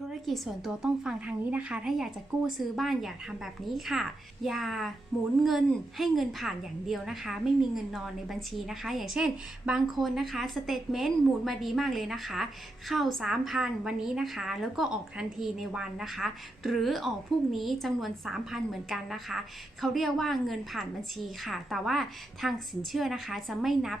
ธุรกิจส่วนตัวต้องฟังทางนี้นะคะ ถ้าอยากจะกู้ซื้อบ้านอย่าทำแบบนี้ค่ะ อย่าหมุนเงินให้เงินผ่านอย่างเดียวนะคะ ไม่มีเงินนอนในบัญชีนะคะ อย่างเช่น บางคนนะคะสเตทเมนต์หมุนมาดีมากเลยนะคะ เข้า 3,000 วันนี้นะคะ แล้วก็ออกทันทีในวันนะคะ หรือออกพรุ่งนี้จำนวน 3,000 เหมือนกันนะคะ เขาเรียกว่าเงินผ่านบัญชีค่ะ แต่ว่าทางสินเชื่อนะคะจะไม่นับ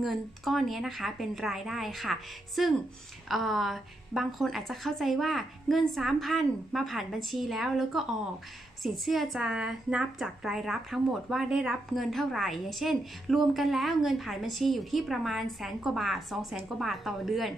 เงินก้อนนี้นะคะเป็นรายได้ค่ะ ซึ่งบางคนอาจจะเข้าใจว่าเงิน 3,000 มาผ่านบัญชีแล้วแล้วก็ออก สินเชื่อจะนับจากรายรับทั้งหมดว่าได้รับเงินเท่าไหร่ อย่างเช่น รวมกันแล้วเงินผ่านบัญชีอยู่ที่ประมาณแสนกว่าบาท 2 0 0แสนกว่าบาทต่อเดือน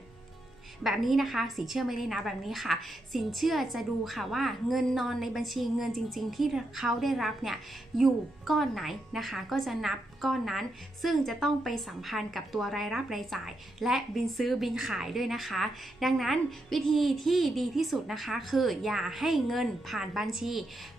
แบบนี้นะคะ สินเชื่อไม่ได้นับแบบนี้ค่ะ สินเชื่อจะดูค่ะว่าเงินนอนในบัญชีเงินจริง ๆ ที่เขาได้รับเนี่ยอยู่ก้อนไหนนะคะ ก็จะนับก้อนนั้น ซึ่งจะต้องไปสัมพันธ์กับตัวรายรับรายจ่าย และบินซื้อบินขายด้วยนะคะ ดังนั้นวิธีที่ดีที่สุดนะคะ คืออย่าให้เงินผ่านบัญชี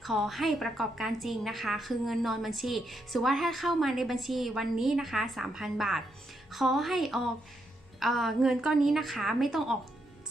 ขอให้ประกอบการจริงนะคะ คือเงินนอนบัญชีสมมุติว่าถ้าเข้ามาในบัญชีวันนี้นะคะ 3,000 บาท ขอให้ออก เเงินก้อนนี้นะคะไม่ต้องออก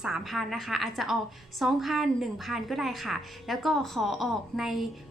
3,000 นะคะ อาจจะออก 2,000 1,000 ก็ได้ค่ะ แล้วก็ขอออกใน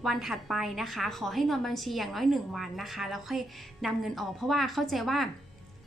วันถัดไปนะคะ ขอให้นอนบัญชีอย่างน้อย 1 วันนะคะ แล้วค่อยนำเงินออก เพราะว่าเข้าใจว่า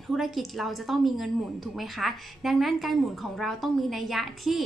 ธุรกิจเราจะต้องมีเงินหมุนถูกไหมคะ ดังนั้นการหมุนของเราต้องมีนัยยะที่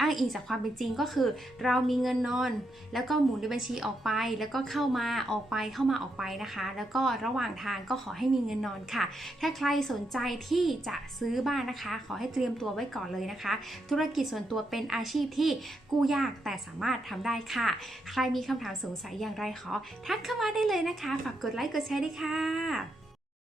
อ้างอิงจากความเป็นจริงก็คือ เรามีเงินนอน แล้วก็หมุนในบัญชีออกไป แล้วก็เข้ามาออกไปเข้ามาออกไปนะคะ แล้วก็ระหว่างทางก็ขอให้มีเงินนอนค่ะ ถ้าใครสนใจที่จะซื้อบ้านนะคะ ขอให้เตรียมตัวไว้ก่อนเลยนะคะ ธุรกิจส่วนตัวเป็นอาชีพที่กู้ยากแต่สามารถทำได้ค่ะ ใครมีคำถามสงสัยอย่างไรขอ ทักเข้ามาได้เลยนะคะ ฝากกดไลค์กดแชร์ด้วยค่ะ